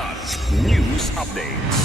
Kilat News Updates.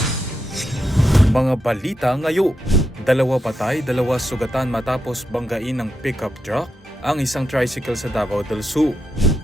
Mga balita ngayon. Dalawa patay, dalawa sugatan matapos banggain ng pickup truck ang isang tricycle sa Davao del Sur.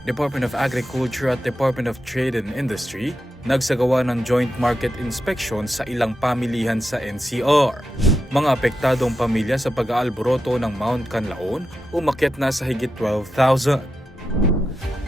Department of Agriculture at Department of Trade and Industry nagsagawa ng joint market inspection sa ilang pamilihan sa NCR. Mga apektadong pamilya sa pag-aalboroto ng Mount Canlaon umakyat na sa higit 12,000.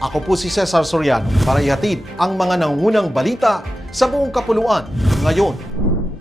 Ako po si Cesar Soriano para ihatid ang mga nangungunang balita sa buong kapuluan ngayon.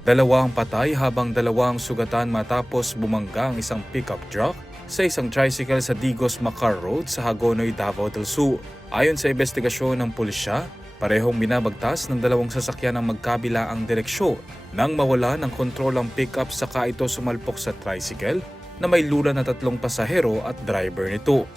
Dalawa ang patay habang dalawa ang sugatan matapos bumangga ang isang pickup truck sa isang tricycle sa Digos Macar Road sa Hagonoy, Davao del Sur. Ayon sa investigasyon ng pulisya, parehong binabagtas ng dalawang sasakyan ng magkabila ang direksyon nang mawala ng kontrol ang pickup saka ito sumalpok sa tricycle na may lula na tatlong pasahero at driver nito.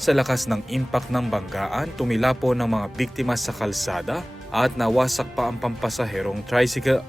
Sa lakas ng impact ng banggaan, tumilapo ng mga biktima sa kalsada at nawasak pa ang pampasaherong tricycle.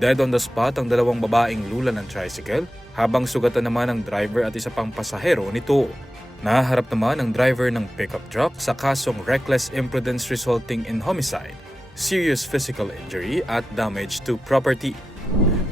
Dead on the spot ang dalawang babaeng lula ng tricycle habang sugatan naman ang driver at isa pang pasahero nito. Naharap naman ang driver ng pickup truck sa kasong reckless imprudence resulting in homicide, serious physical injury at damage to property.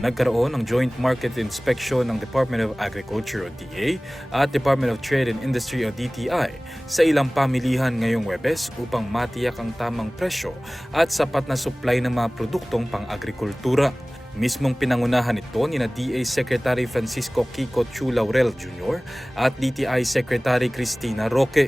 Nagkaroon ng joint market inspection ng Department of Agriculture o DA at Department of Trade and Industry o DTI sa ilang pamilihan ngayong Webes upang matiyak ang tamang presyo at sapat na supply ng mga produktong pang-agrikultura. Mismong pinangunahan ito ni na DA Secretary Francisco Kiko Chu Laurel Jr. at DTI Secretary Cristina Roque.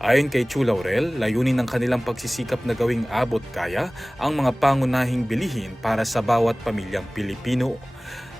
Ayon kay Chu Laurel, layunin ng kanilang pagsisikap na gawing abot kaya ang mga pangunahing bilihin para sa bawat pamilyang Pilipino.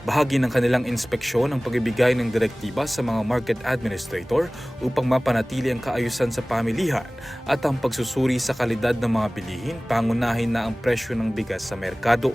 Bahagi ng kanilang inspeksyon ang pagbibigay ng direktiba sa mga market administrator upang mapanatili ang kaayusan sa pamilihan at ang pagsusuri sa kalidad ng mga bilihin pangunahin na ang presyo ng bigas sa merkado.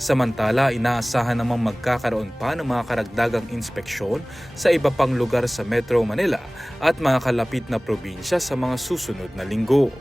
Samantala, inaasahan namang magkakaroon pa ng mga karagdagang inspeksyon sa iba pang lugar sa Metro Manila at mga kalapit na probinsya sa mga susunod na linggo.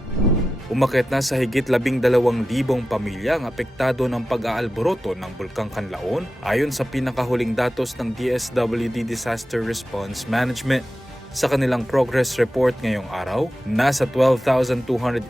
Umakyat na sa higit labing dalawang libong pamilya ang apektado ng pag-aalboroto ng Bulkang Kanlaon ayon sa pinakahuling datos ng DSWD Disaster Response Management. Sa kanilang progress report ngayong araw, nasa 12,286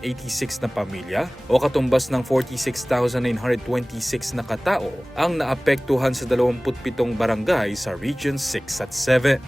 na pamilya o katumbas ng 46,926 na katao ang naapektuhan sa 27 barangay sa Region 6 at 7.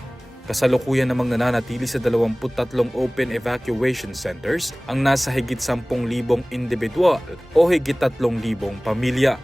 Kasalukuyan namang nananatili sa 23 open evacuation centers ang nasa higit 10,000 individual o higit 3,000 pamilya.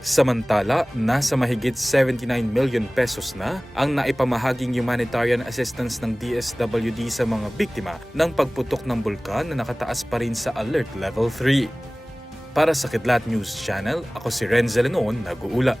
Samantala, nasa mahigit 79 million pesos na ang naipamahaging humanitarian assistance ng DSWD sa mga biktima ng pagputok ng bulkan na nakataas pa rin sa Alert Level 3. Para sa Kidlat News Channel, ako si Renzel Lenon, nag-uula.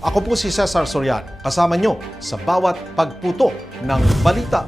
Ako po si Cesar Soriano, kasama nyo sa bawat pagputo ng balita.